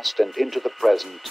past and into the present,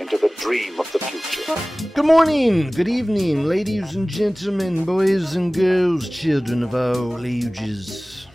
into the dream of the future. Good morning, good evening, ladies and gentlemen, boys and girls, children of all ages.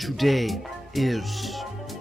Today is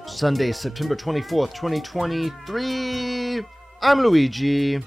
Sunday, September 24th, 2023. I'm Luigi, the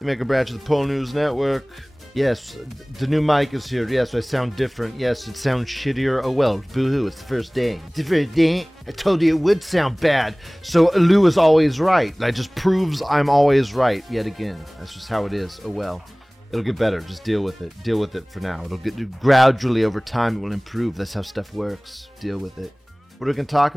Mega Branch of the Pol News Network. Yes, the new mic is here. Yes, I sound different. Yes, it sounds shittier. Oh well, boo-hoo, it's the first day. First day. I told you it would sound bad. So Lou is always right. That just proves I'm always right yet again. That's just how it is. Oh well. It'll get better. Just deal with it. Deal with it for now. It'll get gradually over time. It will improve. That's how stuff works. Deal with it. What are we gonna talk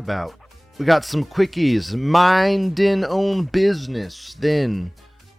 about? We got some quickies. Minding own business. Then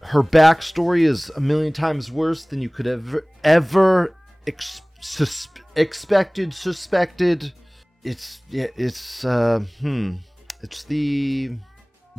her backstory is a million times worse than you could ever ever ex- sus- expected suspected. It's yeah it's uh hmm. It's the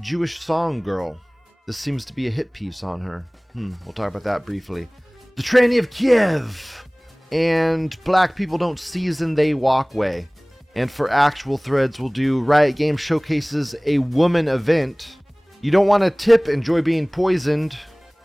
jewish song girl. This seems to be a hit piece on her. Hmm we'll talk about that briefly. The tranny of kiev! And black people don't season they Walk walkway and for actual threads we'll do riot game showcases a woman event you don't want to tip enjoy being poisoned.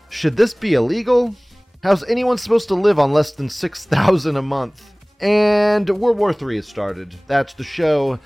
Should this be illegal? How's anyone supposed to live on less than 6,000 a month? And World War III has started. That's the show.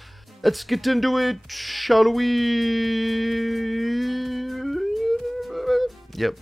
Let's get into it, shall we? Yep.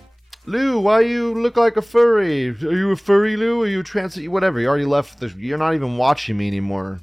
Lou, why you look like a furry? Are you a furry, Lou? Are you trans? Whatever. You already left. The, you're not even watching me anymore.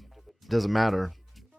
Doesn't matter.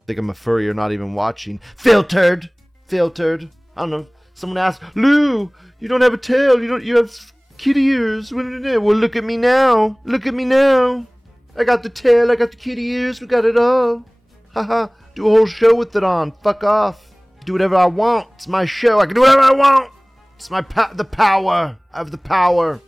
Think I'm a furry. You're not even watching. Filtered. Filtered. I don't know. Someone asked, Lou, you don't have a tail. You don't. You have kitty ears. Well, look at me now. Look at me now. I got the tail. I got the kitty ears. We got it all. Haha. do a whole show with it on. Fuck off. Do whatever I want. It's my show. I can do whatever I want. It's my pa- the power. I have the power.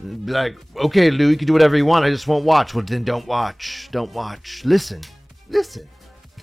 Be like, okay, Lou, you can do whatever you want. I just won't watch. Well, then don't watch. Don't watch. Listen. Listen.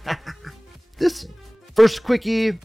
Listen. First quickie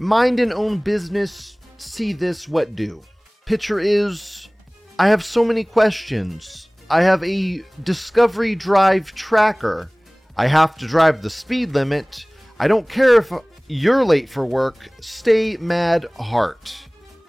mind and own business, see this, what do. Picture is I have so many questions. I have a Discovery Drive tracker. I have to drive the speed limit. I don't care if you're late for work. Stay mad heart.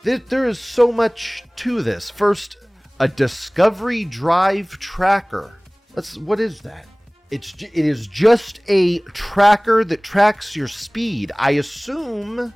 There is so much to this. First, a Discovery Drive tracker. Let's, what is that? It's it is just a tracker that tracks your speed. I assume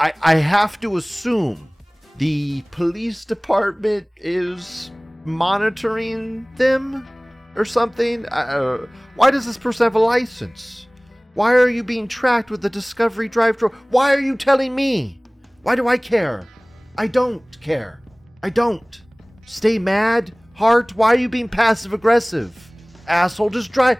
I, I have to assume the police department is monitoring them or something. Uh, why does this person have a license? Why are you being tracked with the Discovery Drive? Why are you telling me? Why do I care? I don't care. I don't. Stay mad, heart. Why are you being passive aggressive? Asshole, just drive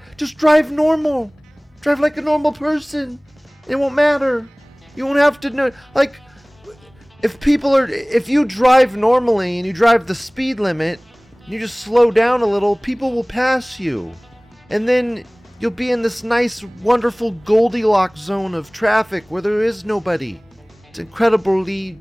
just drive normal. Drive like a normal person. It won't matter. You won't have to know. Like, if people are, if you drive normally and you drive the speed limit, you just slow down a little, people will pass you, and then you'll be in this nice, wonderful Goldilocks zone of traffic where there is nobody. It's incredibly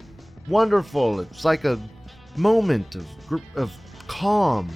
wonderful. It's like a moment of of calm.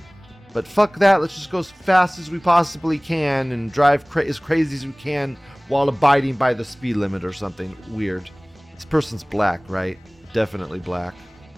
But fuck that. Let's just go as fast as we possibly can and drive cra- as crazy as we can while abiding by the speed limit or something weird. This person's black, right? Definitely black.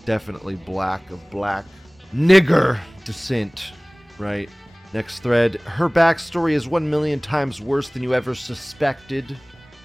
Definitely black of black. Nigger descent, right? Next thread. Her backstory is one million times worse than you ever suspected.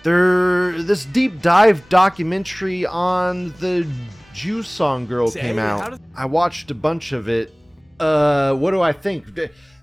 There, this deep dive documentary on the Jew song girl came out. I watched a bunch of it. Uh, what do I think?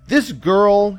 This girl,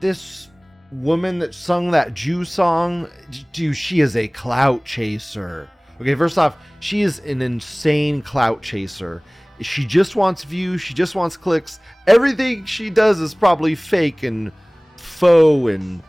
this woman that sung that Jew song, dude, she is a clout chaser. Okay, first off, she is an insane clout chaser. She just wants views, she just wants clicks. Everything she does is probably fake and faux and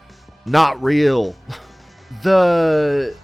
not real. the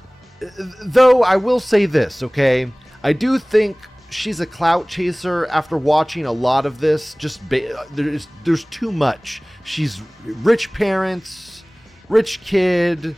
though I will say this, okay? I do think she's a clout chaser after watching a lot of this. Just ba- there's there's too much. She's rich parents, rich kid,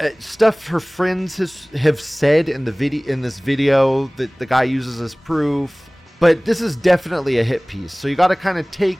uh, stuff her friends has have said in the video in this video that the guy uses as proof. But this is definitely a hit piece. So you got to kind of take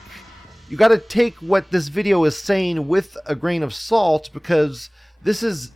you got to take what this video is saying with a grain of salt because this is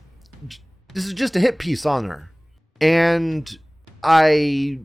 this is just a hit piece on her. And I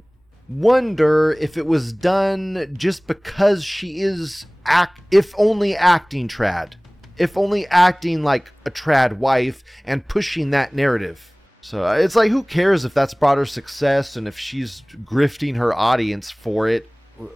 wonder if it was done just because she is act if only acting trad. If only acting like a trad wife and pushing that narrative. So uh, it's like, who cares if that's brought her success and if she's grifting her audience for it?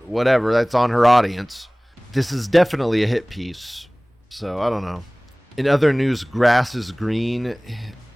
Whatever, that's on her audience. This is definitely a hit piece. So I don't know. In other news, grass is green.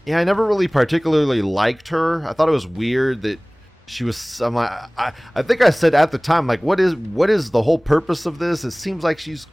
Yeah, I never really particularly liked her. I thought it was weird that she was. I'm like, I, I think I said at the time, like, what is what is the whole purpose of this? It seems like she's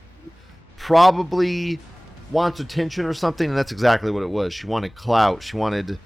probably wants attention or something, and that's exactly what it was. She wanted clout. She wanted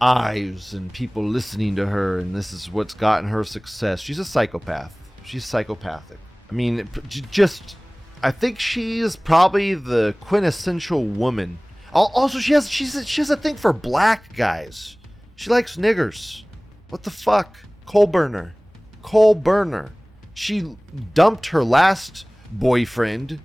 eyes and people listening to her, and this is what's gotten her success. She's a psychopath. She's psychopathic. I mean, just I think she's probably the quintessential woman. Also, she has she's she has a thing for black guys. She likes niggers. What the fuck? Coal burner. Coal burner. She dumped her last boyfriend,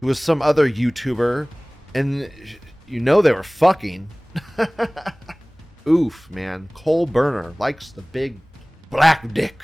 who was some other YouTuber, and you know they were fucking. Oof, man. Coal burner likes the big black dick.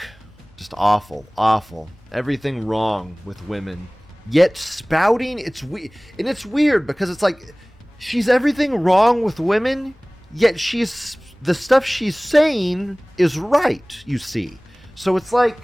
Just awful, awful. Everything wrong with women yet spouting it's we and it's weird because it's like she's everything wrong with women yet she's the stuff she's saying is right you see so it's like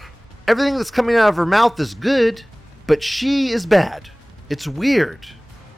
everything that's coming out of her mouth is good but she is bad it's weird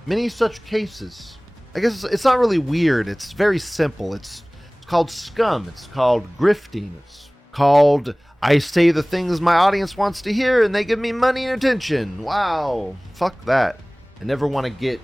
many such cases i guess it's, not really weird it's very simple it's, it's called scum it's called grifting it's called I say the things my audience wants to hear and they give me money and attention. Wow. Fuck that. I never want to get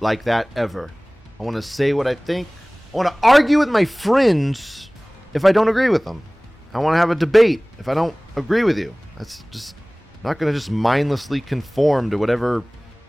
like that ever. I want to say what I think. I want to argue with my friends if I don't agree with them. I want to have a debate if I don't agree with you. That's just not going to just mindlessly conform to whatever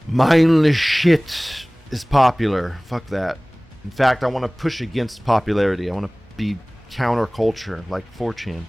mindless shit is popular. Fuck that. In fact, I want to push against popularity. I want to be counterculture like 4chan.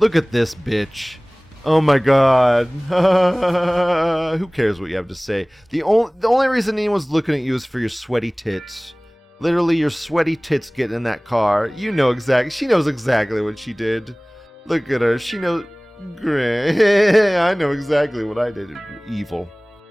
Look at this bitch. Oh my god. Who cares what you have to say? The only the only reason anyone's looking at you is for your sweaty tits. Literally your sweaty tits get in that car. You know exactly she knows exactly what she did. Look at her. She knows. I know exactly what I did. Evil.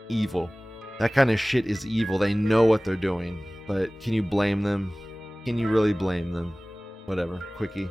Evil. That kind of shit is evil. They know what they're doing. But can you blame them? Can you really blame them? Whatever. Quickie.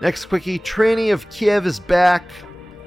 Next quickie, Tranny of Kiev is back.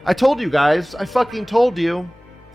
I told you guys. I fucking told you.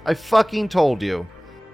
I fucking told you.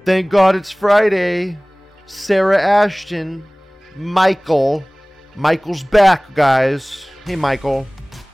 Thank God it's Friday. Sarah Ashton. Michael. Michael's back, guys. Hey, Michael.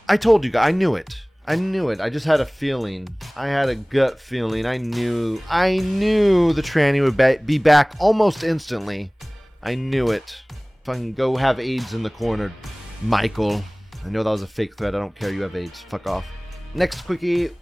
I told you. I knew it. I knew it. I just had a feeling. I had a gut feeling. I knew. I knew the tranny would be back almost instantly. I knew it. Fucking go have AIDS in the corner, Michael. I know that was a fake threat. I don't care. You have AIDS. Fuck off. Next quickie.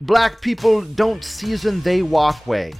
Black people don't season they walkway.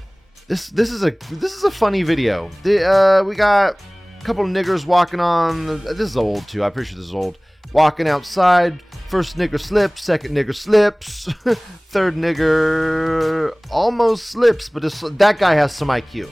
This this is a this is a funny video. The, uh, we got couple of niggers walking on. This is old too. I'm pretty sure this is old. Walking outside. First nigger slips. Second nigger slips. Third nigger almost slips, but that guy has some IQ.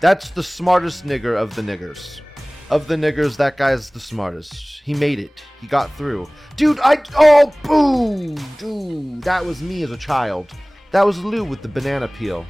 That's the smartest nigger of the niggers of the niggers, that guy's the smartest. He made it. He got through. Dude, I. Oh, boo! Dude, that was me as a child. That was Lou with the banana peel.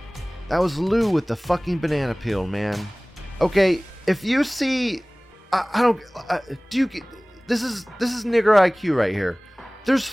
That was Lou with the fucking banana peel, man. Okay, if you see. I, I don't. Uh, do you. This is this is nigger IQ right here. There's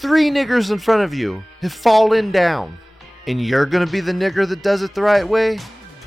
three niggers in front of you have fallen down. And you're gonna be the nigger that does it the right way?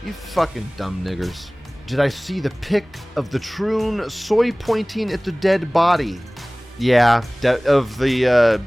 You fucking dumb niggers did I see the pic of the troon soy pointing at the dead body? Yeah, de- of the uh,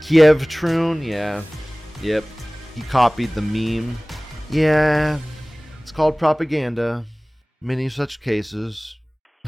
Kiev troon. Yeah, yep. He copied the meme. Yeah, it's called propaganda. Many such cases.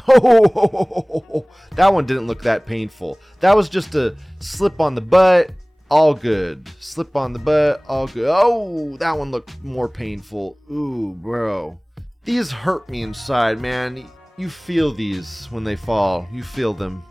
Oh, that one didn't look that painful. That was just a slip on the butt. All good. Slip on the butt. All good. Oh, that one looked more painful. Ooh, bro. These hurt me inside, man. You feel these when they fall. You feel them.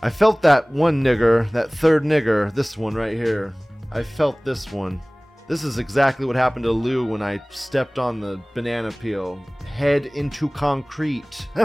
I felt that one nigger, that third nigger, this one right here. I felt this one. This is exactly what happened to Lou when I stepped on the banana peel. Head into concrete.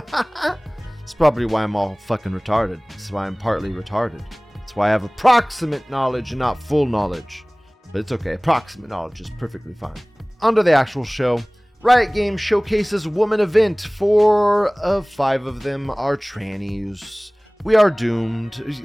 It's probably why I'm all fucking retarded. That's why I'm partly retarded. That's why I have approximate knowledge and not full knowledge. But it's okay, approximate knowledge is perfectly fine. Under the actual show, Riot Games showcases woman event. Four of five of them are trannies. We are doomed.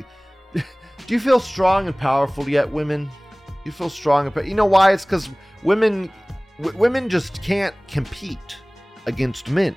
Do you feel strong and powerful yet, women? You feel strong powerful. You know why? It's because women, w- women just can't compete against men.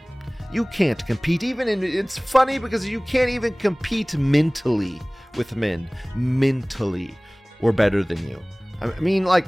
You can't compete even in. It's funny because you can't even compete mentally with men. Mentally, we're better than you. I mean, like,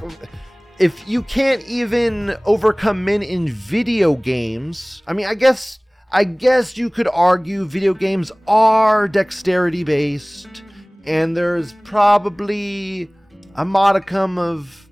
if you can't even overcome men in video games, I mean, I guess, I guess you could argue video games are dexterity based, and there's probably a modicum of,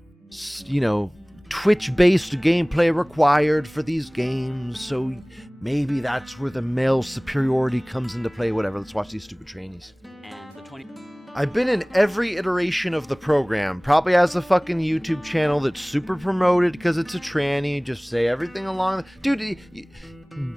you know, Twitch based gameplay required for these games, so maybe that's where the male superiority comes into play. Whatever, let's watch these stupid trainees. And the 20. I've been in every iteration of the program. Probably has a fucking YouTube channel that's super promoted because it's a tranny. Just say everything along. Dude,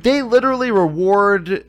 they literally reward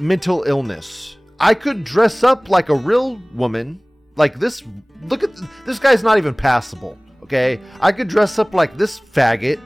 mental illness. I could dress up like a real woman. Like this. Look at this guy's not even passable. Okay, I could dress up like this faggot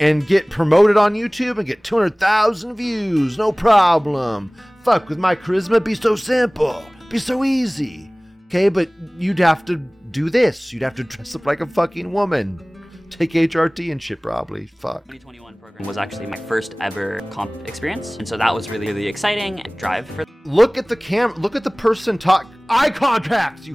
and get promoted on YouTube and get 200,000 views. No problem. Fuck with my charisma. Be so simple. Be so easy. Okay, but you'd have to do this. You'd have to dress up like a fucking woman. Take HRT and shit, probably. Fuck. 2021 program was actually my first ever comp experience, and so that was really, really exciting. Drive for Look at the camera. Look at the person talk. Eye contact. You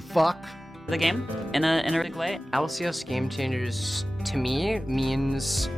fuck. the game in a in a big way. LCS Game Changers to me means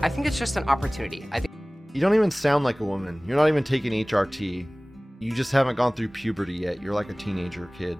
I think it's just an opportunity. I think You don't even sound like a woman. You're not even taking HRT. You just haven't gone through puberty yet. You're like a teenager kid.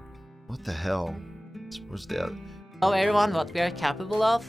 What the hell? Where's the other? Show everyone what we are capable of.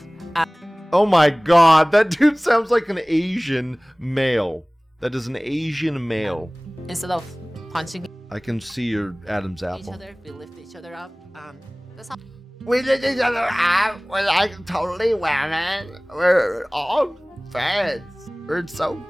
Oh my god, that dude sounds like an Asian male. That is an Asian male. Instead of punching I can see your Adam's each apple. other, we lift each other up. Um, that's how We lift each other up. We're like totally women. We're all friends. We're so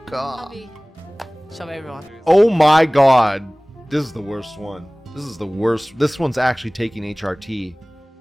we show everyone. Oh my god. This is the worst one. This is the worst. This one's actually taking HRT.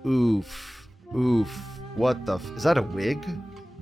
Oof. Oof. What the? F- is that a wig?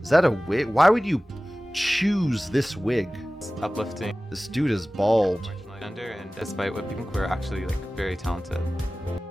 Is that a wig? Why would you choose this wig? uplifting This dude is bald. marginalized gender and despite what people were actually like very talented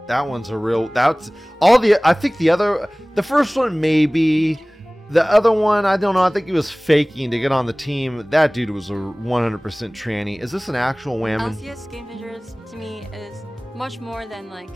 That one's a real. That's all the. I think the other. The first one maybe. The other one, I don't know. I think he was faking to get on the team. That dude was a 100% tranny. Is this an actual whammon? LCS Game Changers to me is much more than like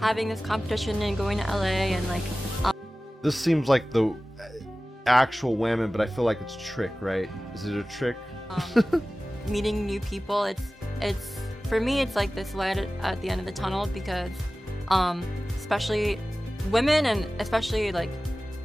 having this competition and going to LA and like This seems like the actual women, but I feel like it's trick, right? Is it a trick? um, meeting new people. It's it's for me it's like this light at, the end of the tunnel because um, especially women and especially like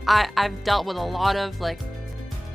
I I've dealt with a lot of like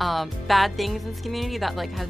um, bad things in this community that like has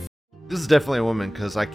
This is definitely a woman because I,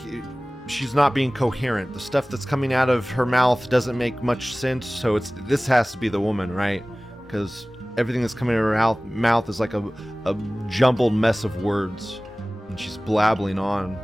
she's not being coherent. The stuff that's coming out of her mouth doesn't make much sense. So it's this has to be the woman, right? Because everything that's coming out of her mouth, is like a, a jumbled mess of words, and she's blabbling on.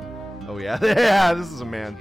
Oh yeah, yeah, this is a man.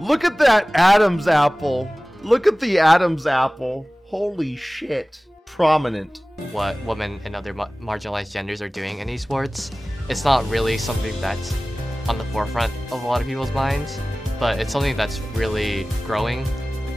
Look at that Adam's apple. Look at the Adam's apple. Holy shit. Prominent. what women and other ma- marginalized genders are doing in esports. It's not really something that's on the forefront of a lot of people's minds, but it's something that's really growing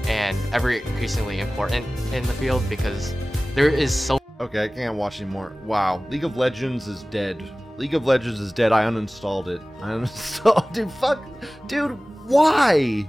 and ever increasingly important in the field because there is so Okay, I can't watch anymore. Wow, League of Legends is dead. League of Legends is dead. I uninstalled it. I uninstalled. Dude, fuck, dude, why?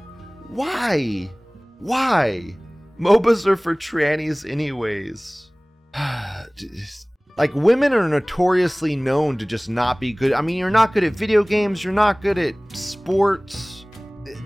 Why? Why? MOBAs are for trannies, anyways. Just- like women are notoriously known to just not be good. I mean, you're not good at video games. You're not good at sports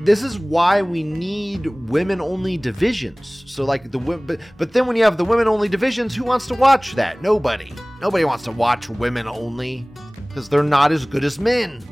this is why we need women only divisions. So like the but but then when you have the women only divisions, who wants to watch that? Nobody. Nobody wants to watch women only because they're not as good as men.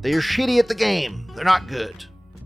They are shitty at the game. They're not good.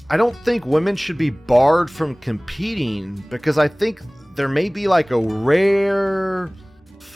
I don't think women should be barred from competing because I think there may be like a rare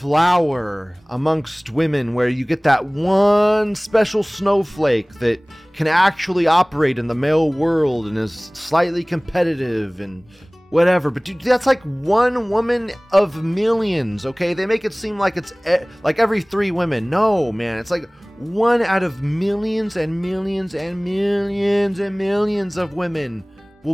flower amongst women where you get that one special snowflake that can actually operate in the male world and is slightly competitive and whatever. But dude, that's like one woman of millions. Okay, they make it seem like it's e- like every three women. No, man, it's like one out of millions and millions and millions and millions of women will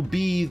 be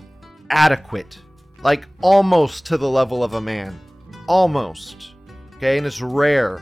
adequate, like almost to the level of a man, almost. Okay, and it's rare.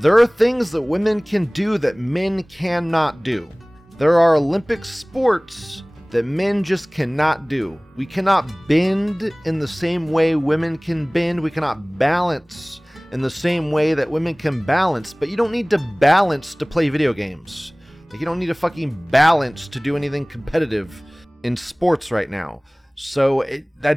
There are things that women can do that men cannot do. There are Olympic sports that men just cannot do. We cannot bend in the same way women can bend. We cannot balance in the same way that women can balance, but you don't need to balance to play video games. Like you don't need to fucking balance to do anything competitive in sports right now. So it, that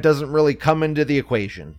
doesn't really come into the equation.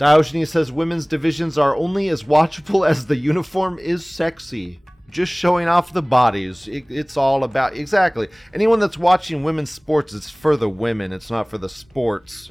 Diogenes says women's divisions are only as watchable as the uniform is sexy. Just showing off the bodies. It, it's all about exactly. Anyone that's watching women's sports, it's for the women. It's not for the sports.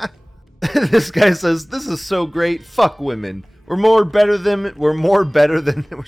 this guy says this is so great. Fuck women. We're more better than. We're more better than. We're,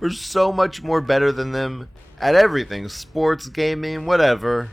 we're so much more better than them at everything. Sports, gaming, whatever.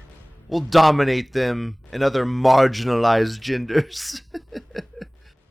We'll dominate them and other marginalized genders.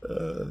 uh,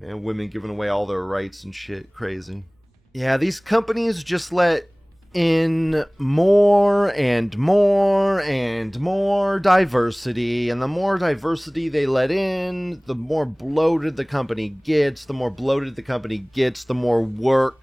and women giving away all their rights and shit. Crazy. Yeah, these companies just let in more and more and more diversity. And the more diversity they let in, the more bloated the company gets. The more bloated the company gets, the more work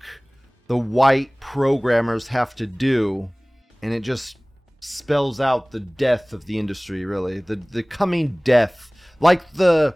the white programmers have to do. And it just spells out the death of the industry, really. The, the coming death. Like the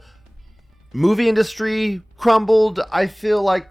movie industry crumbled, I feel like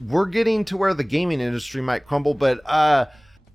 we're getting to where the gaming industry might crumble, but uh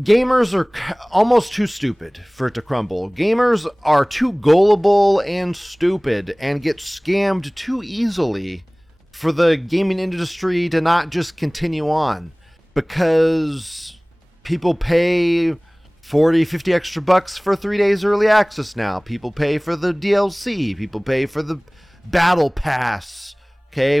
gamers are almost too stupid for it to crumble. Gamers are too gullible and stupid and get scammed too easily for the gaming industry to not just continue on because people pay 40 50 extra bucks for 3 days early access now. People pay for the DLC, people pay for the battle pass. Okay,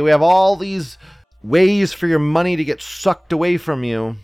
we have all these ways for your money to get sucked away from you,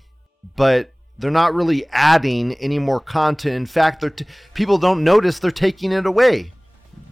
but they're not really adding any more content. In fact, they're t- people don't notice they're taking it away.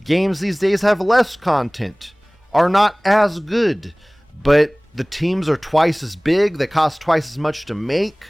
Games these days have less content, are not as good, but the teams are twice as big, they cost twice as much to make.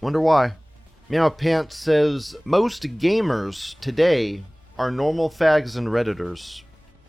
Wonder why. Meow Pants says most gamers today are normal fags and redditors.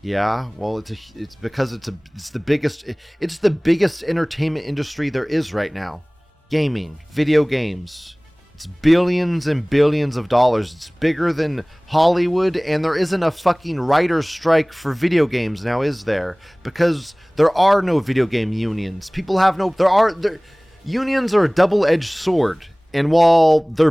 Yeah, well, it's a, it's because it's a it's the biggest it's the biggest entertainment industry there is right now. Gaming, video games. It's billions and billions of dollars. It's bigger than Hollywood, and there isn't a fucking writer's strike for video games now, is there? Because there are no video game unions. People have no. There are. There, unions are a double edged sword, and while they're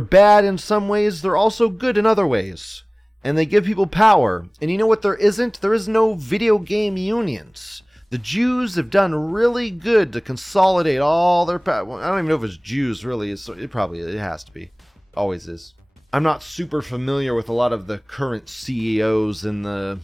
bad in some ways, they're also good in other ways. And they give people power. And you know what there isn't? There is no video game unions. The Jews have done really good to consolidate all their power. Well, I don't even know if it's Jews really. It's, it probably it has to be. Always is. I'm not super familiar with a lot of the current CEOs in the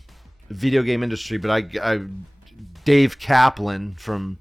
video game industry, but I, I Dave Kaplan from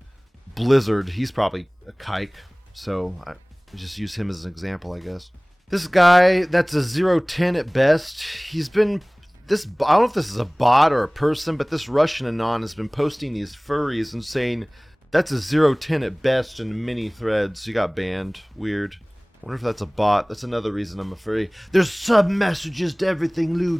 Blizzard, he's probably a kike. So I just use him as an example, I guess. This guy, that's a zero ten at best. He's been this. I don't know if this is a bot or a person, but this Russian anon has been posting these furries and saying that's a zero ten at best in many threads. He got banned. Weird. I wonder if that's a bot. That's another reason I'm a furry. There's sub messages to everything Lou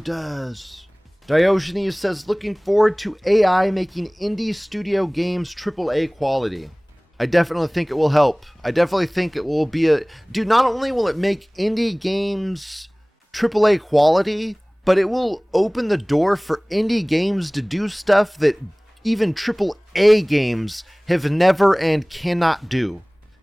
does. Diogenes says, looking forward to AI making indie studio games AAA quality. I definitely think it will help. I definitely think it will be a dude. Not only will it make indie games AAA quality, but it will open the door for indie games to do stuff that even AAA games have never and cannot do.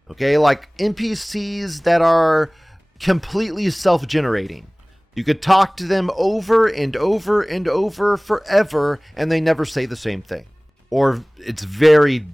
Okay, like NPCs that are completely self generating. You could talk to them over and over and over forever, and they never say the same thing. Or it's very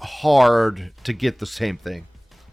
hard to get the same thing.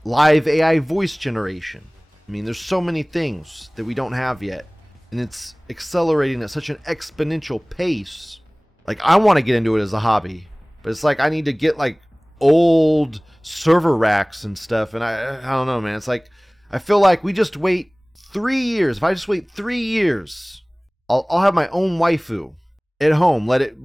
Live AI voice generation. I mean, there's so many things that we don't have yet, and it's accelerating at such an exponential pace. Like, I want to get into it as a hobby, but it's like I need to get like old server racks and stuff, and I, I don't know, man. It's like I feel like we just wait three years. If I just wait three years, I'll, I'll have my own waifu. at home. Let it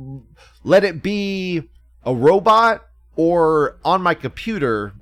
let it be a robot or on my computer.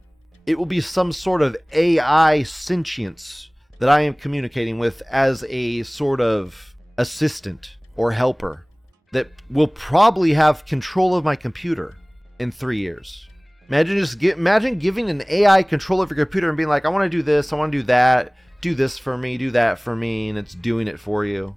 It will be some sort of AI sentience that I am communicating with as a sort of assistant or helper that will probably have control of my computer in three years. Imagine just get, imagine giving an AI control of your computer and being like, I want to do this, I want to do that, do this for me, do that for me, and it's doing it for you.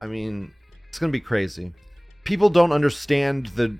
I mean, it's gonna be crazy. People don't understand the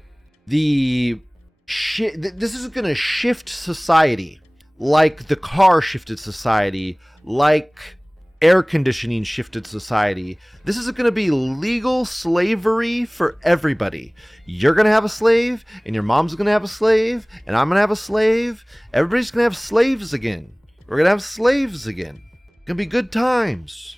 the shit. This is gonna shift society, like the car shifted society, like air conditioning shifted society. This is going to be legal slavery for everybody. You're going to have a slave, and your mom's going to have a slave, and I'm going to have a slave. Everybody's going to have slaves again. We're going to have slaves again. Going to be good times.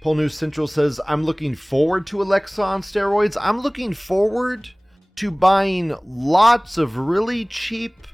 Pol News Central says, I'm looking forward to Alexa on steroids. I'm looking forward to buying lots of really cheap,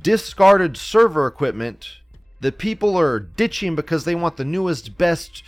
discarded server equipment that people are ditching because they want the newest, best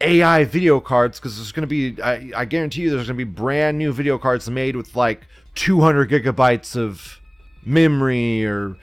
AI video cards. Because there's going to be, I, I guarantee you, there's going to be brand new video cards made with like 200 gigabytes of memory or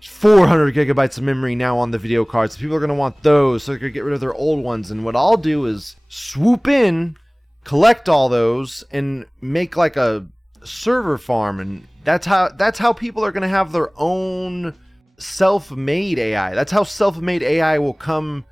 400 gigabytes of memory now on the video cards. People are going to want those, so they're going to get rid of their old ones. And what I'll do is swoop in, collect all those, and make like a server farm. And that's how that's how people are going to have their own self-made AI. That's how self-made AI will come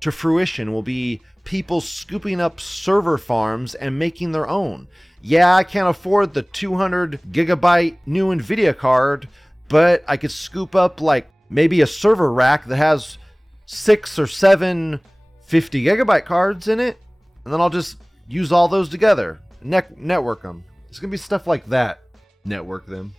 to fruition. Will be people scooping up server farms and making their own. Yeah, I can't afford the 200 gigabyte new Nvidia card, but I could scoop up like maybe a server rack that has six or seven 50 gigabyte cards in it, and then I'll just use all those together, ne- network them. It's gonna be stuff like that. Network them.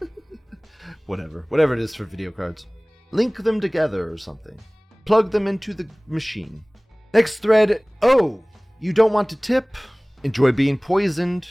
whatever, whatever it is for video cards. Link them together or something. Plug them into the machine. Next thread. Oh, you don't want to tip? Enjoy being poisoned?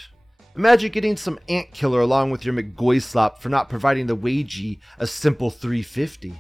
Imagine getting some ant killer along with your McGoy slop for not providing the wagey a simple 350.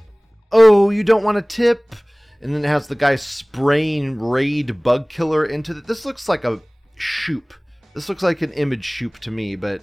Oh, you don't want to tip? And then it has the guy spraying raid bug killer into the. This looks like a shoop. This looks like an image shoop to me, but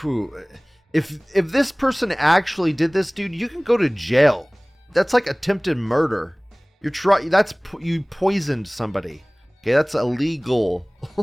whew, if if this person actually did this, dude, you can go to jail. That's like attempted murder. You're trying. That's you poisoned somebody. Okay, that's illegal.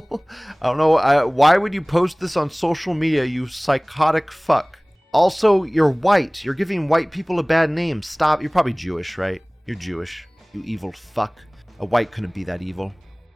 I don't know. I, why would you post this on social media, you psychotic fuck? Also, you're white. You're giving white people a bad name. Stop. You're probably Jewish, right? You're Jewish. You evil fuck. A white couldn't be that evil.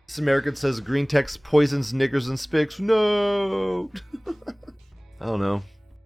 This American says green text poisons niggers and spics. No. I don't know.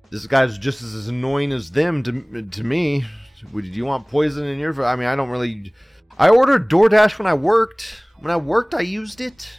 This guy's just as annoying as them to, to me. Would you want poison in your? I mean, I don't really. I ordered DoorDash when I worked. When I worked, I used it.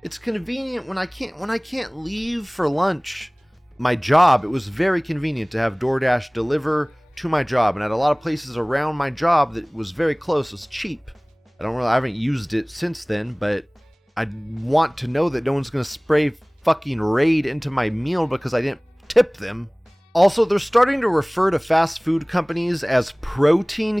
It's convenient when I can't when I can't leave for lunch. My job, it was very convenient to have DoorDash deliver to my job, and at a lot of places around my job that was very close. It was cheap. I don't really. I haven't used it since then, but I want to know that no one's gonna spray fucking raid into my meal because I didn't tip them. Also, they're starting to refer to fast food companies as protein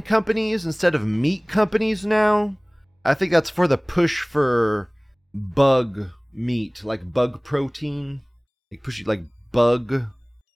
companies instead of meat companies now. I think that's for the push for bug meat, like bug protein, like push like bug,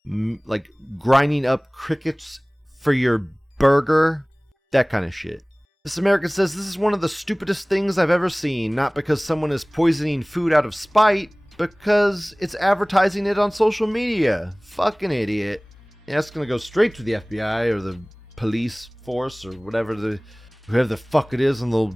like grinding up crickets for your burger, that kind of shit. This American says this is one of the stupidest things I've ever seen, not because someone is poisoning food out of spite, because it's advertising it on social media. Fucking idiot. Yeah, it's gonna go straight to the FBI or the police force or whatever the whoever the fuck it is, and they'll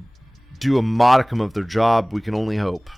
do a modicum of their job. We can only hope.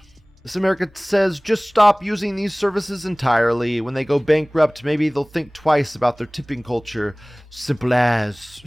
This America says just stop using these services entirely. When they go bankrupt, maybe they'll think twice about their tipping culture. Simple as.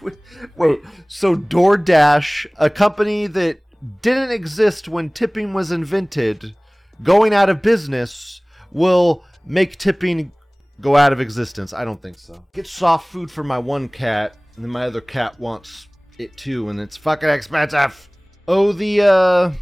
Wait, so DoorDash, a company that didn't exist when tipping was invented, going out of business, will make tipping go out of existence. I don't think so. Get soft food for my one cat, and then my other cat wants it too, and it's fucking expensive. Oh, the uh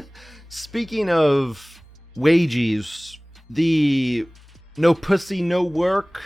speaking of wages, the no pussy, no work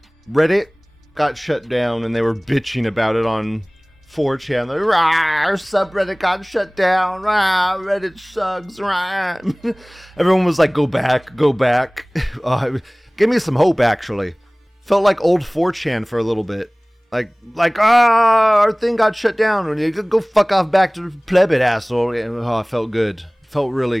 Reddit got shut down and they were bitching about it on 4chan. Like, rah, subreddit got shut down. Rah, Reddit sucks. Rah. Everyone was like, go back, go back. Uh, give me some hope, actually. Felt like old 4chan for a little bit. Like, like, ah, our thing got shut down. Go fuck off back to Plebit, asshole. And, Oh, it felt good. Felt really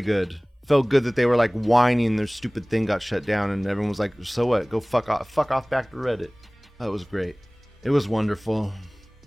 good. Felt good that they were like whining their stupid thing got shut down, and everyone was like, so what? Go fuck off, fuck off back to Reddit. That was great. It was wonderful.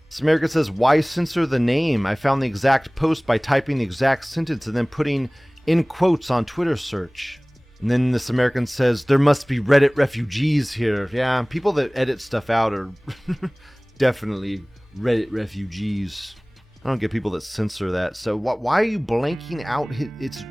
Samerica says, Why censor the name? I found the exact post by typing the exact sentence and then putting in quotes on Twitter search. And then this American says, There must be Reddit refugees here. Yeah, people that edit stuff out are definitely Reddit refugees. I don't get people that censor that. So wh- why are you blanking out? His, it's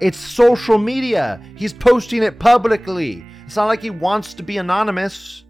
it's social media. He's posting it publicly. It's not like he wants to be anonymous.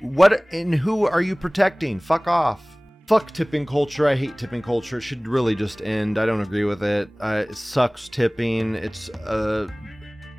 What and who are you protecting? Fuck off. Fuck tipping culture. I hate tipping culture. It should really just end. I don't agree with it. Uh, it sucks tipping. It's a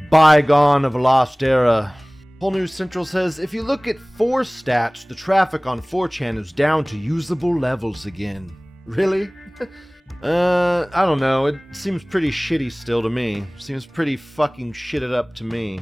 bygone of a lost era. Pol News Central says if you look at four stats, the traffic on 4chan is down to usable levels again. Really? uh, I don't know. It seems pretty shitty still to me. Seems pretty fucking shitted up to me.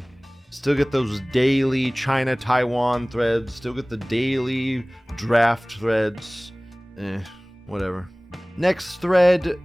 Still get those daily China Taiwan threads. Still get the daily draft threads. Eh, whatever. Next thread.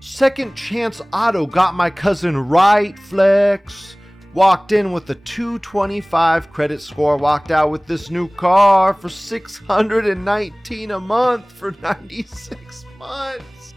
Second chance auto got my cousin right flex. Walked in with a 225 credit score. Walked out with this new car for 619 a month for 96 months.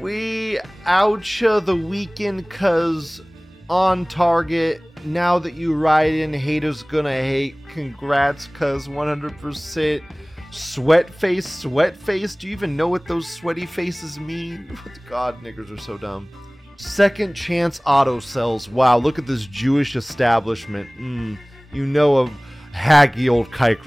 We outcha the weekend cuz on target. Now that you ride in, haters gonna hate. Congrats, cuz 100%. Sweat face, sweat face. Do you even know what those sweaty faces mean? God, niggers are so dumb. Second chance auto cells. Wow, look at this Jewish establishment. Mm, you know a haggy old kike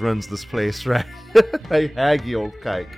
runs this place, right? a haggy old kike.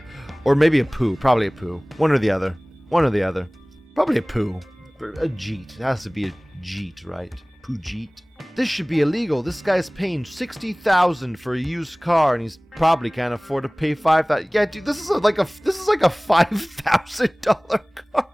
Or maybe a poo. Probably a poo. One or the other. One or the other. Probably a poo. A jeet. It has to be a jeet, right? Poo jeet. This should be illegal. This guy's paying sixty thousand for a used car, and he's probably can't afford to pay five thousand. Yeah, dude, this is a, like a this is like a five thousand dollar car.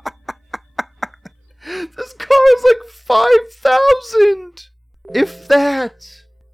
this car is like five thousand, if that,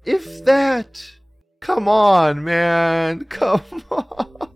if that. Come on, man. Come on.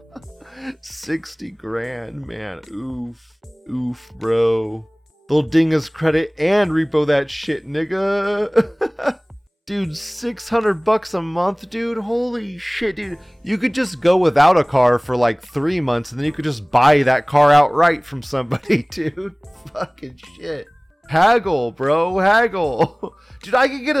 60 grand, man. Oof. Oof, bro. They'll ding us credit and repo that shit, nigga. dude, 600 bucks a month, dude. Holy shit, dude. You could just go without a car for like three months and then you could just buy that car outright from somebody, dude. Fucking shit. Haggle, bro. Haggle. Dude, I could get a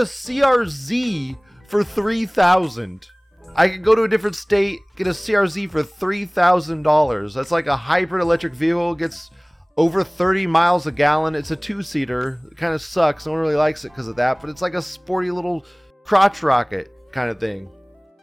CRZ for 3000 I could go to a different state, get a CRZ for $3,000. That's like a hybrid electric vehicle, gets over 30 miles a gallon. It's a two seater. It kind of sucks. No one really likes it because of that, but it's like a sporty little crotch rocket kind of thing.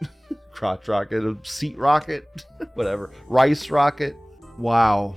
crotch rocket, a seat rocket, whatever. Rice rocket. Wow.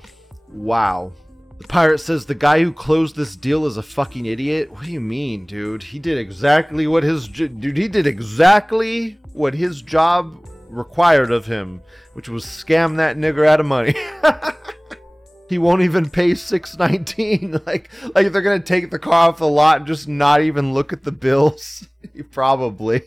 Wow. The pirate says the guy who closed this deal is a fucking idiot. What do you mean, dude? He did exactly what his dude. He did exactly what his job required of him, which was scam that nigger out of money. he won't even pay 619 like like they're gonna take the car off the lot and just not even look at the bills probably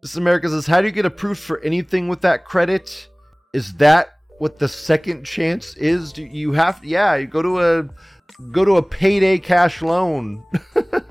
this america says how do you get approved for anything with that credit is that what the second chance is? Do you have yeah you go to a go to a payday cash loan.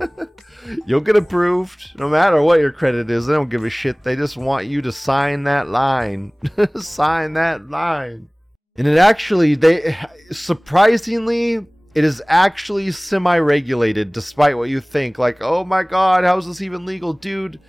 You'll get approved no matter what your credit is. They don't give a shit. They just want you to sign that line. Sign that line. And it actually they surprisingly it is actually semi-regulated despite what you think. Like oh my god how is this even legal dude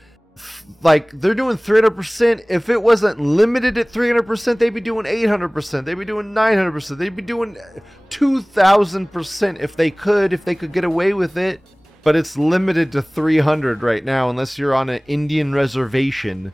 like they're doing 300% if it wasn't limited at 300% they'd be doing 800% they'd be doing 900% they'd be doing 2000% if they could if they could get away with it. But it's limited to 300 right now unless you're on an indian reservation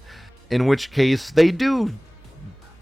in which case they do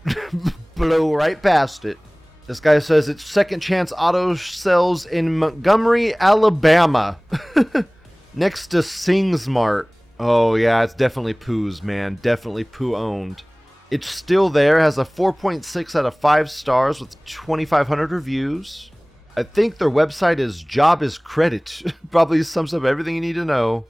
blow right past it. This guy says it's second chance auto sells in montgomery alabama. Next to singsmart Oh yeah, it's definitely Pooh's, man. Definitely Pooh owned. It's still there, has a 4.6 out of 5 stars with 2,500 reviews. I think their website is Job is Credit. probably sums up everything you need to know.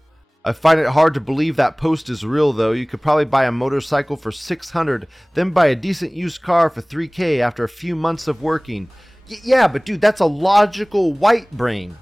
I find it hard to believe that post is real though. You could probably buy a motorcycle for 600, then buy a decent used car for 3k after a few months of working. Y- yeah, but dude, that's a logical white brain.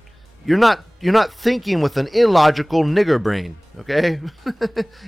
You're not you're not thinking with an illogical nigger brain, okay?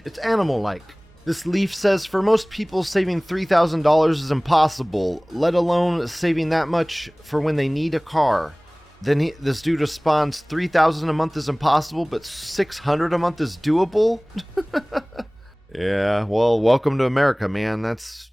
it's animal like. This leaf says for most people saving $3,000 is impossible, let alone saving that much for when they need a car. Then he, this dude responds, 3000 a month is impossible, but 600 a month is doable? yeah, well, welcome to America, man. That's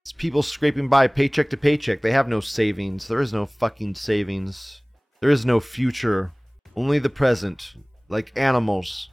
it's people scraping by paycheck to paycheck. They have no savings. There is no fucking savings. There is no future. Only the present. Like animals.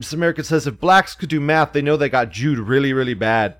Miss America says if blacks could do math, they know they got Jude really, really bad.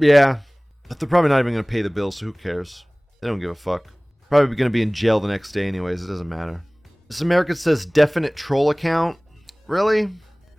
Yeah. But they're probably not even going to pay the bill, so who cares? They don't give a fuck. Probably going to be in jail the next day, anyways. It doesn't matter. This American says definite troll account. Really?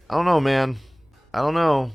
I don't know, man. I don't know.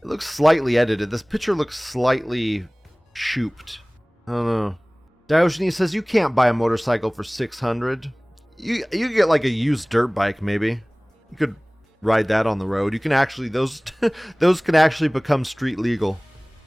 It looks slightly edited. This picture looks slightly shooped. I don't know. Diogenes says you can't buy a motorcycle for 600. You you get like a used dirt bike maybe. You could ride that on the road. You can actually those those can actually become street legal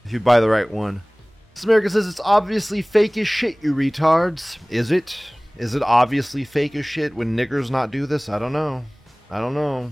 if you buy the right one. This American says it's obviously fake as shit, you retards. Is it? Is it obviously fake as shit when niggers not do this? I don't know. I don't know.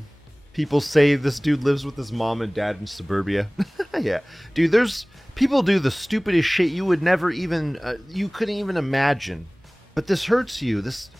People say this dude lives with his mom and dad in suburbia. yeah, dude. There's people do the stupidest shit you would never even uh, you couldn't even imagine. But this hurts you. This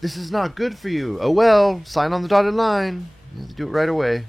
this is not good for you. Oh well, sign on the dotted line. Do it right away.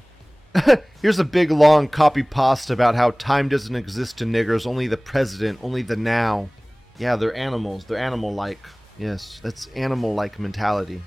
Here's a big long copy pasta about how time doesn't exist to niggers, only the president, only the now. Yeah, they're animals. They're animal like. Yes, that's animal like mentality.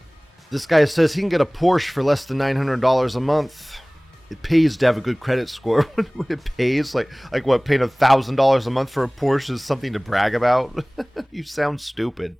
This guy says he can get a Porsche for less than $900 a month. It pays to have a good credit score. it pays, like like what, paying $1,000 a month for a Porsche is something to brag about? you sound stupid.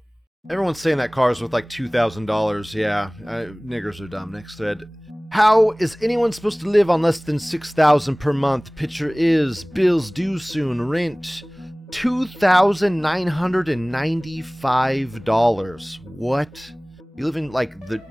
Everyone's saying that car's worth like $2,000. Yeah, I, niggers are dumb. Next thread. How is anyone supposed to live on less than 6000 per month? Picture is bills due soon, rent $2,995. What? You live in like the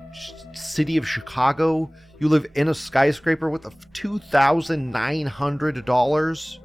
city of Chicago? You live in a skyscraper with a $2,900?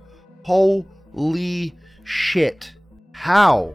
Holy shit. How?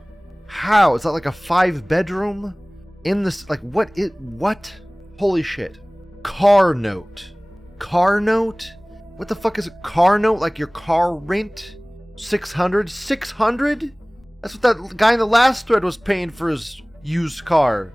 How? Is that like a five bedroom? In this, like, what it, what? Holy shit. Car note. Car note? What the fuck is a car note? Like your car rent? 600? 600? That's what that guy in the last thread was paying for his used car.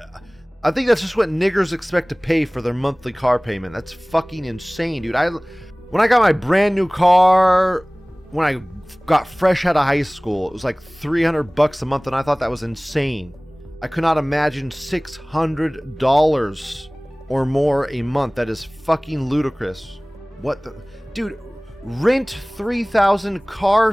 Uh, I think that's just what niggers expect to pay for their monthly car payment. That's fucking insane, dude. I when I got my brand new car when I got fresh out of high school, it was like 300 bucks a month and I thought that was insane. I could not imagine $600 or more a month. That is fucking ludicrous. What the dude, rent 3000 car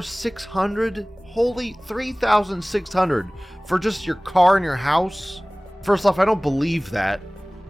600 holy 3600 for just your car and your house first off i don't believe that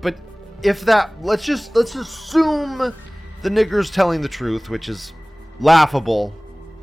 but if that let's just let's assume the nigger's telling the truth which is laughable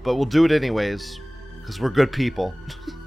but we'll do it anyways because we're good people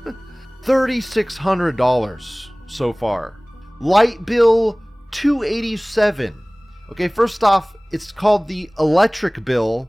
$3600 so far light bill 287 okay first off it's called the electric bill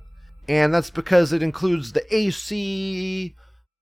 and that's because it includes the AC,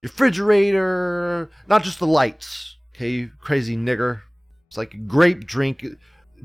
refrigerator, not just the lights. Okay, you crazy nigger. It's like grape drink,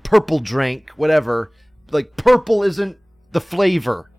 purple drink, whatever. Like purple isn't the flavor.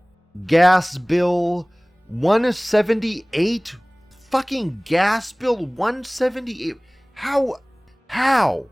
Gas bill 178 fucking gas bill 178 how how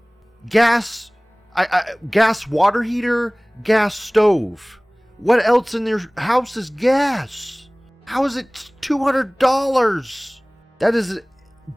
gas I, I gas water heater gas stove what else in their house is gas? How is it $200? That is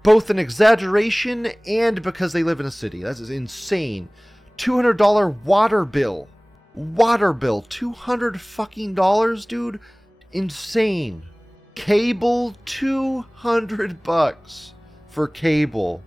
both an exaggeration and because they live in a city. That is insane. $200 water bill. Water bill. 200 fucking dollars, dude. Insane. Cable 200 bucks for cable.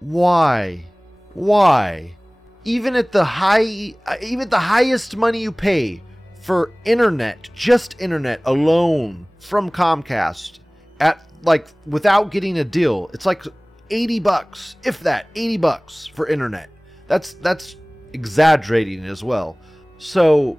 Why? Why? Even at the high even the highest money you pay, for internet, just internet alone from Comcast at like without getting a deal. It's like 80 bucks, if that, 80 bucks for internet. That's that's exaggerating as well. So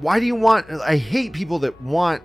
why do you want I hate people that want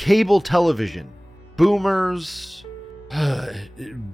cable television. Boomers.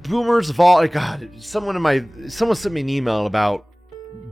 Boomers of all god someone in my someone sent me an email about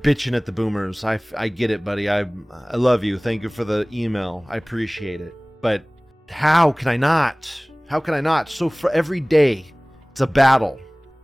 bitching at the boomers. I i get it buddy. I i love you. Thank you for the email. I appreciate it. But how can i not how can i not? So for every day it's a battle.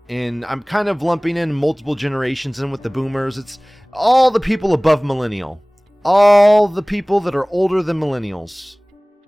And i'm kind of lumping in multiple generations in with the boomers. It's all the people above millennial. All the people that are older than millennials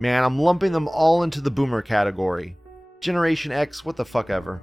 man i'm lumping them all into the boomer category Generation X, what the fuck ever.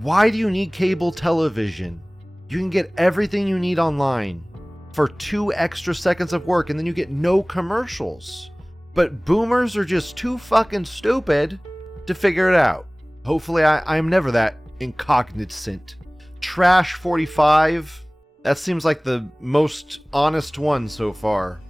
Why do you need cable television? You can get everything you need online for two extra seconds of work and then you get no commercials. But boomers are just too fucking stupid to figure it out. Hopefully, I, am never that incognizant. Trash 45, that seems like the most honest one so far.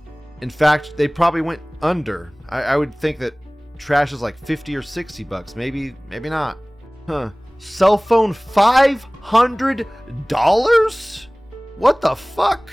In fact, they probably went under. I, I would think that trash is like 50 or 60 bucks. Maybe, maybe not. Huh. Cell phone $500? What the fuck?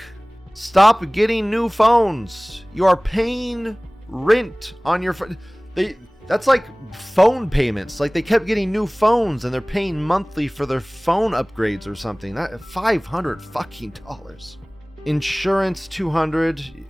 Stop getting new phones. You are paying rent on your phone. They that's like phone payments. Like they kept getting new phones and they're paying monthly for their phone upgrades or something. That 500 fucking dollars. Insurance 200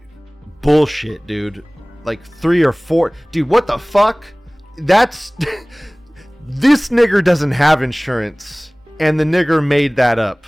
bullshit, dude like three or four. Dude, what the fuck? That's this nigger doesn't have insurance, and the nigger made that up.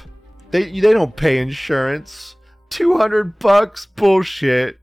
They they don't pay insurance. Two hundred bucks, bullshit,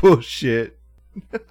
bullshit.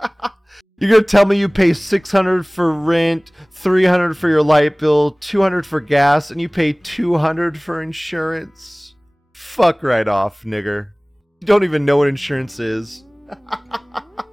You're gonna tell me you pay six hundred for rent, three hundred for your light bill, two hundred for gas, and you pay two hundred for insurance? Fuck right off, nigger. You don't even know what insurance is.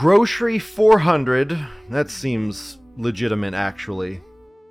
Grocery 400. That seems legitimate, actually.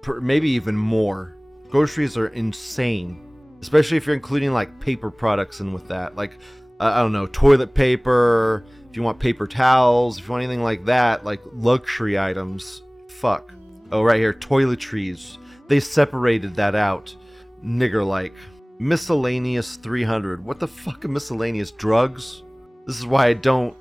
Per, maybe even more. Groceries are insane. Especially if you're including like paper products in with that. Like, uh, I don't know, toilet paper, if you want paper towels, if you want anything like that, like luxury items. Fuck. Oh, right here, toiletries. They separated that out. Nigger like. Miscellaneous 300. What the fuck are miscellaneous drugs? This is why I don't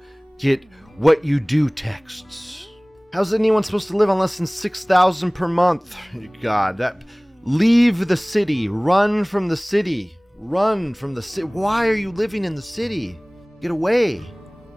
get what you do texts. How's anyone supposed to live on less than 6,000 per month? God, that leave the city, run from the city, run from the city. Why are you living in the city? Get away.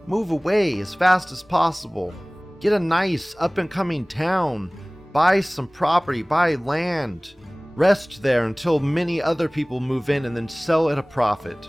Move away as fast as possible. Get a nice up and coming town. Buy some property, buy land. Rest there until many other people move in and then sell at a profit.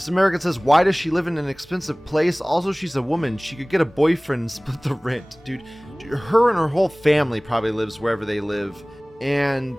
This American says, why does she live in an expensive place? Also, she's a woman. She could get a boyfriend and split the rent. Dude, her and her whole family probably lives wherever they live. And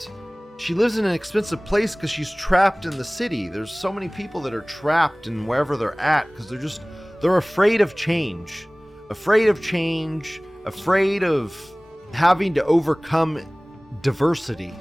she lives in an expensive place because she's trapped in the city. There's so many people that are trapped in wherever they're at because they're just, they're afraid of change. Afraid of change. Afraid of having to overcome diversity.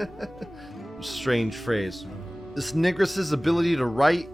Strange phrase. This Negress's ability to write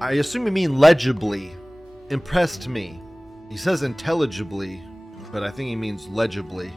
I assume you mean legibly. Impressed me. He says intelligibly, but I think he means legibly.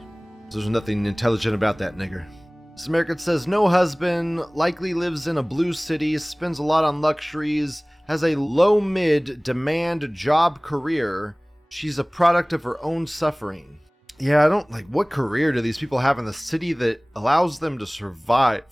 There's nothing intelligent about that nigger. This American says no husband, likely lives in a blue city, spends a lot on luxuries, has a low mid demand job career. She's a product of her own suffering. Yeah, I don't like what career do these people have in the city that allows them to survive?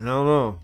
I don't know.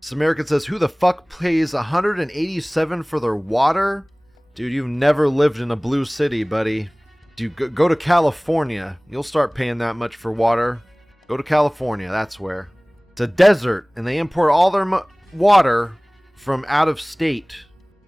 Samarican says, Who the fuck pays 187 for their water? Dude, you've never lived in a blue city, buddy. Dude, go, to California. You'll start paying that much for water. Go to California, that's where. It's a desert, and they import all their mo- water from out of state.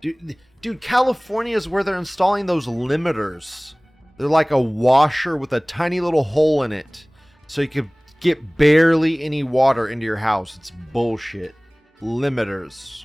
Dude, dude, California is where they're installing those limiters. They're like a washer with a tiny little hole in it. So you can get barely any water into your house. It's bullshit limiters.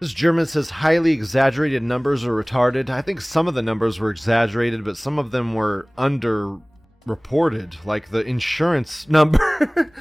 This German says highly exaggerated numbers are retarded. I think some of the numbers were exaggerated, but some of them were under reported like the insurance number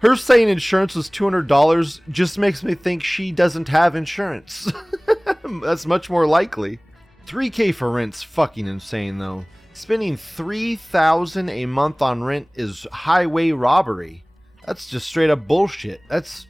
her saying insurance was $200 just makes me think she doesn't have insurance that's much more likely 3k for rent's fucking insane though. Spending 3000 a month on rent is highway robbery. That's just straight up bullshit. That's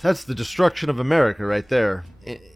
that's the destruction of America right there.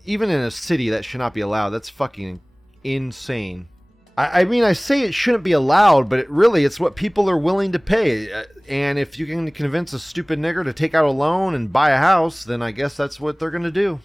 Even in a city that should not be allowed. That's fucking insane. I, I mean, I say it shouldn't be allowed, but it really, it's what people are willing to pay. Uh, And if you can convince a stupid nigger to take out a loan and buy a house, then I guess that's what they're going to do.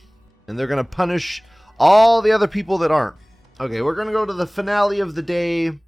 And they're going to punish all the other people that aren't. Okay, we're going to go to the finale of the day.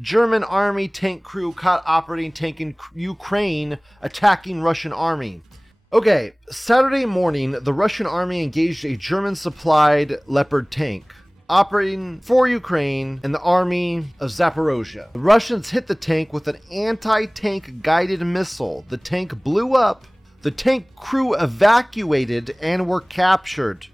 German army tank crew caught operating tank in Ukraine attacking Russian army. Okay, Saturday morning, the Russian army engaged a German supplied Leopard tank operating for Ukraine and the army of Zaporozhye. The Russians hit the tank with an anti tank guided missile. The tank blew up. The tank crew evacuated and were captured.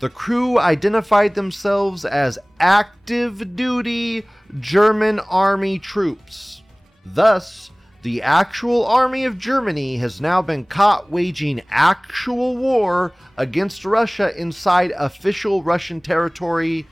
The crew identified themselves as active duty German army troops. Thus, the actual army of Germany has now been caught waging actual war against Russia inside official Russian territory.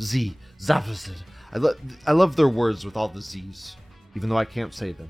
Z. I, lo- I love their words with all the Z's, even though I can't say them.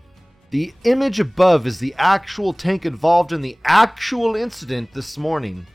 The image above is the actual tank involved in the actual incident this morning.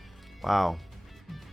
Wow.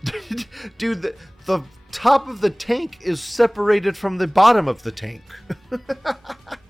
Dude, the, the top of the tank is separated from the bottom of the tank.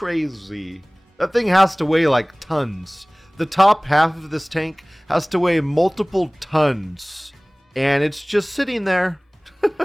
Crazy. That thing has to weigh like tons. The top half of this tank has to weigh multiple tons. And it's just sitting there.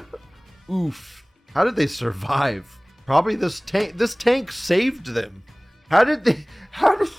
Oof. How did they survive? Probably this tank this tank saved them. How did they how did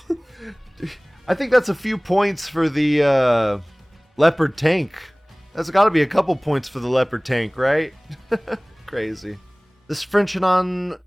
I think that's a few points for the uh leopard tank. That's got to be a couple points for the leopard tank, right? Crazy. This Frenchanon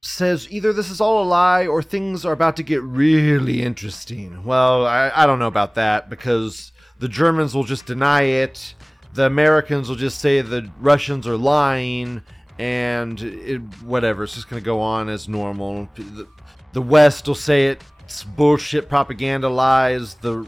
says either this is all a lie or things are about to get really interesting. Well, I, I don't know about that because the Germans will just deny it, the Americans will just say the Russians are lying, and it, whatever. It's just going to go on as normal. The, the West will say it's bullshit propaganda lies. The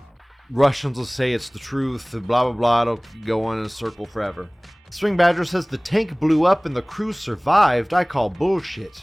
Russians will say it's the truth. Blah blah blah. It'll go on in a circle forever. Swing Badger says the tank blew up and the crew survived. I call bullshit.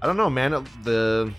I don't know, man. The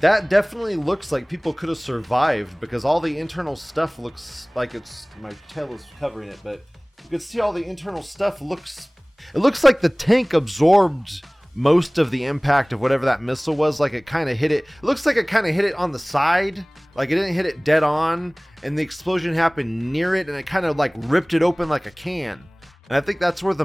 that definitely looks like people could have survived because all the internal stuff looks like it's my tail is covering it, but you can see all the internal stuff looks. It looks like the tank absorbed most of the impact of whatever that missile was. Like it kind of hit it. It looks like it kind of hit it on the side. Like it didn't hit it dead on, and the explosion happened near it, and it kind of like ripped it open like a can. And I think that's where the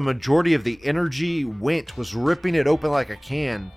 majority of the energy went was ripping it open like a can.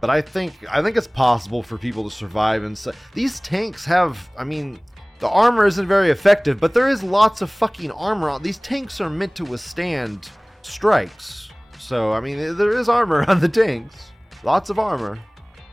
But I think I think it's possible for people to survive and so, these tanks have I mean the armor isn't very effective, but there is lots of fucking armor on these tanks are meant to withstand strikes. So I mean there is armor on the tanks. Lots of armor.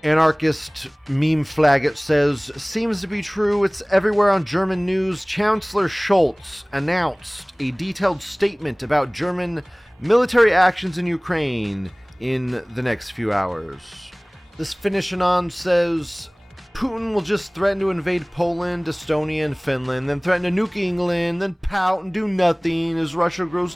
Anarchist meme flagget says, seems to be true. It's everywhere on German news. Chancellor Scholz announced a detailed statement about German military actions in Ukraine in the next few hours. This Finishanon says, Putin will just threaten to invade Poland, Estonia, and Finland, then threaten to nuke England, then pout and do nothing as Russia grows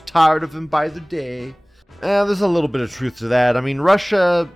tired of him by the day. Eh, there's a little bit of truth to that. I mean, Russia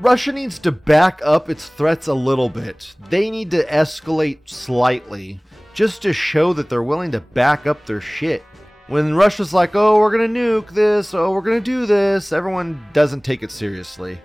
Russia needs to back up its threats a little bit. They need to escalate slightly just to show that they're willing to back up their shit. When Russia's like, oh, we're to nuke this, oh, we're to do this, everyone doesn't take it seriously.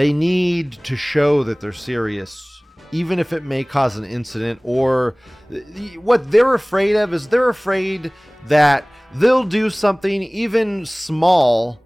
They need to show that they're serious, even if it may cause an incident. Or what they're afraid of is they're afraid that they'll do something even small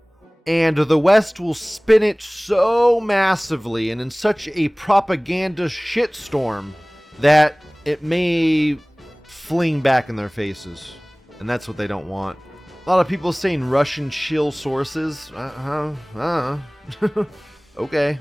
and the West will spin it so massively and in such a propaganda shitstorm that it may fling back in their faces. And that's what they don't want. A lot of people saying Russian shill sources. Uh huh. Uh okay.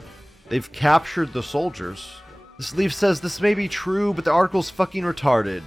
They've captured the soldiers. This leaf says this may be true, but the article's fucking retarded.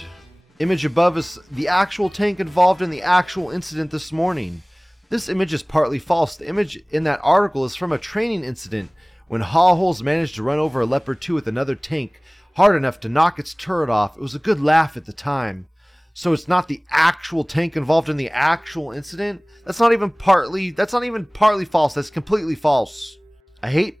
Image above is the actual tank involved in the actual incident this morning. This image is partly false. The image in that article is from a training incident when Hawholes managed to run over a Leopard 2 with another tank hard enough to knock its turret off. It was a good laugh at the time. so it's not the actual tank involved in the actual incident. That's not even partly that's not even partly false. That's completely false. I hate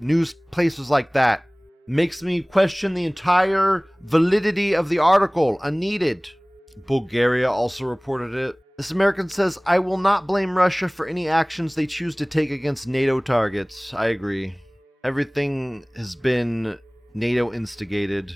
news places like that. Makes me question the entire validity of the article. Unneeded. Bulgaria also reported it. This American says, I will not blame Russia for any actions they choose to take against NATO targets. I agree. Everything has been NATO instigated.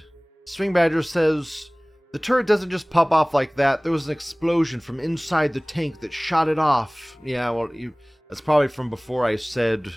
Swing Badger says, the turret doesn't just pop off like that. There was an explosion from inside the tank that shot it off. Yeah, well, you, that's probably from before I said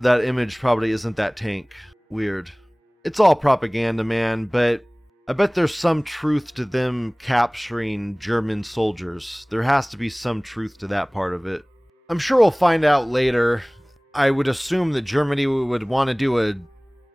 that image probably isn't that tank. Weird. It's all propaganda, man, but I bet there's some truth to them capturing German soldiers. There has to be some truth to that part of it. I'm sure we'll find out later. I would assume that Germany would want to do a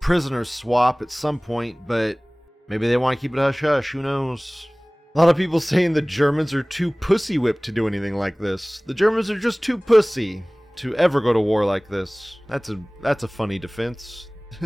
prisoner swap at some point, but maybe they want to keep it hush hush. Who knows? A lot of people saying the Germans are too pussy whipped to do anything like this. The Germans are just too pussy to ever go to war like this. That's a that's a funny defense.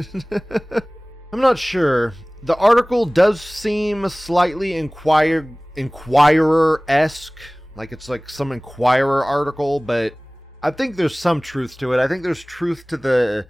I'm not sure. The article does seem slightly inquire inquirer esque, like it's like some inquirer article, but I think there's some truth to it. I think there's truth to the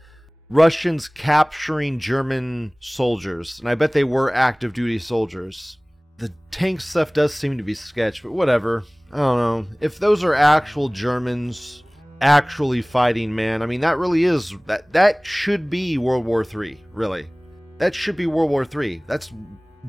Russians capturing German soldiers, and I bet they were active duty soldiers. The tank stuff does seem to be sketch, but whatever. I don't know. If those are actual Germans actually fighting, man, I mean that really is that that should be World War 3, really. That should be World War Three. That's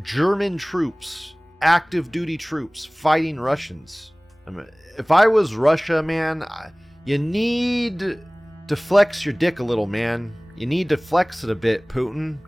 German troops, active duty troops, fighting Russians. I mean, if I was Russia, man, I, you need to flex your dick a little, man. You need to flex it a bit, Putin.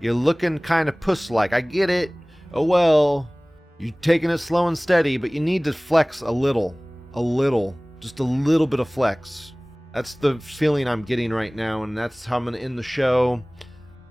You're looking kind of puss like. I get it. Oh well. You're taking it slow and steady, but you need to flex a little. A little. Just a little bit of flex. That's the feeling I'm getting right now, and that's how I'm to end the show.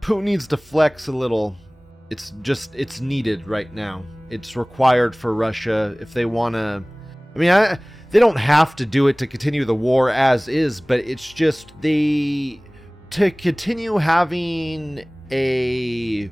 Putin needs to flex a little. It's just it's needed right now. It's required for Russia if they want to. I mean, I, they don't have to do it to continue the war as is, but it's just they to continue having a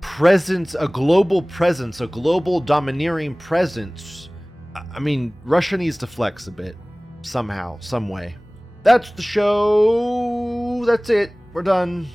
presence, a global presence, a global domineering presence. I mean, Russia needs to flex a bit somehow, some way. That's the show. That's it. We're done.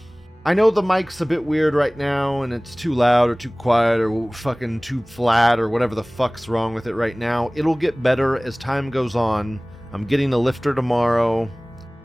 I know the mic's a bit weird right now and it's too loud or too quiet or fucking too flat or whatever the fuck's wrong with it right now. It'll get better as time goes on. I'm getting a lifter tomorrow.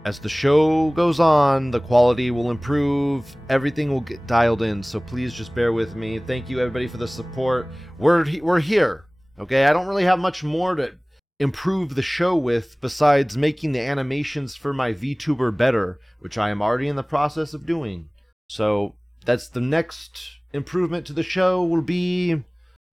As the show goes on, the quality will improve. Everything will get dialed in. So please just bear with me. Thank you everybody for the support. We're we're here. Okay? I don't really have much more to improve the show with besides making the animations for my VTuber better, which I am already in the process of doing. So that's the next improvement to the show will be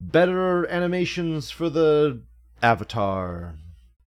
better animations for the avatar.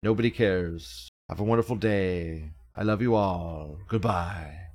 Nobody cares. Have a wonderful day. I love you all. Goodbye.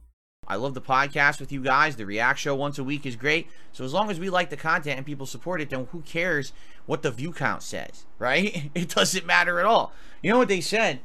I love the podcast with you guys. The React Show once a week is great. So as long as we like the content and people support it, then who cares what the view count says, right? It doesn't matter at all. You know what they said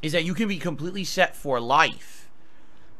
is that you can be completely set for life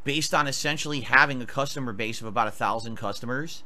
based on essentially having a customer base of about a thousand customers,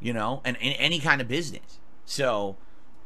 you know, and in any kind of business. So,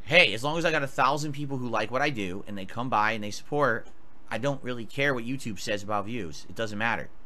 hey, as long as I got a thousand people who like what I do and they come by and they support, I don't really care what YouTube says about views. It doesn't matter.